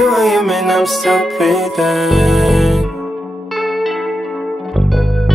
Sure you mean I'm still breathing.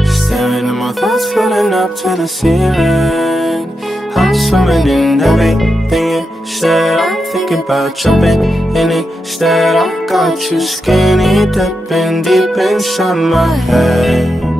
Staring at my thoughts filling up to the ceiling. I'm swimming in everything you said. I'm thinking about jumping in instead I got you skinny dipping deep inside my head.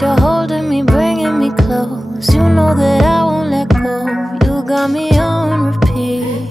You're holding me, bringing me close. You know that I won't let go. You got me on repeat,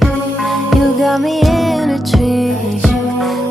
you got me in a dream.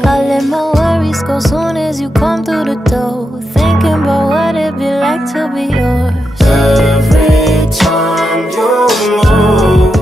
I let my worries go soon as you come through the door. Thinking about what it'd be like to be yours. Every time you move,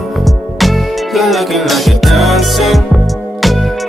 you're looking like you're dancing.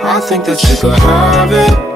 I think that you could have it.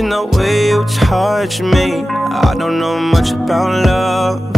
In the way you touch me. I don't know much about love,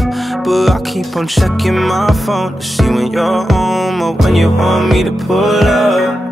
but I keep on checking my phone to see when you're home or when you want me to pull up.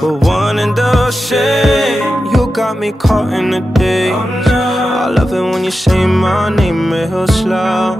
But one and the same, you got me caught in the days. I love it when you say my name real slow.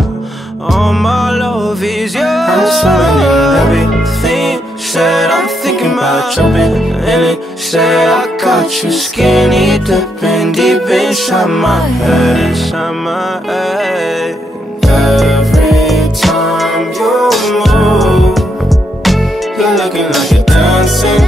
All my love is yours. I'm swimming in everything said. I'm about jumping in it. Said I got you skinny dipping deep inside my head, inside my head. Every time you move, you're looking like you're dancing.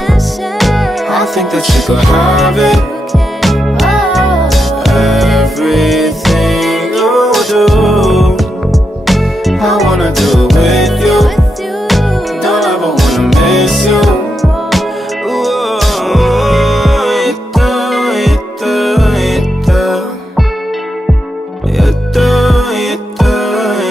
I think that you could have it.